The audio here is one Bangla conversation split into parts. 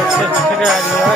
এসেছি না আর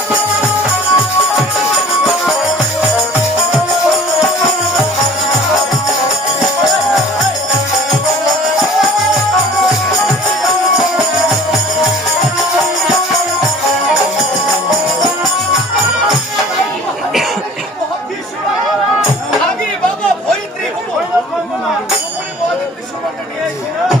কি কি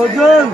ওজন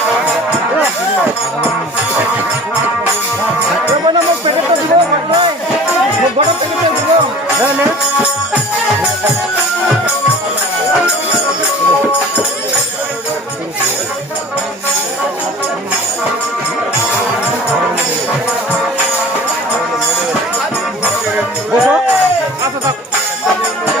Yeah.